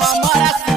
namora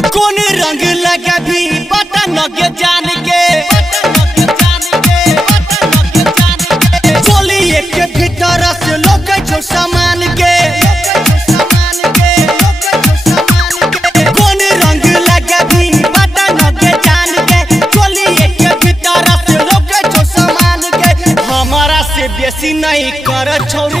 छोड़ी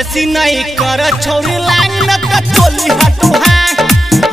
बेसी नहीं कर छोरी लाइन तोली हटुहा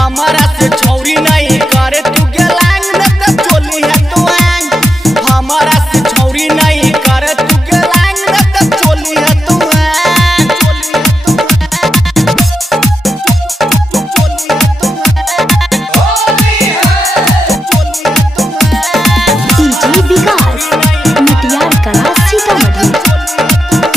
हमारा से छोरी नहीं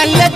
வல்ல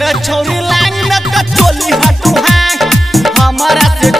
हमारा छोरी लाइन न कटोली हटू है। हमारा से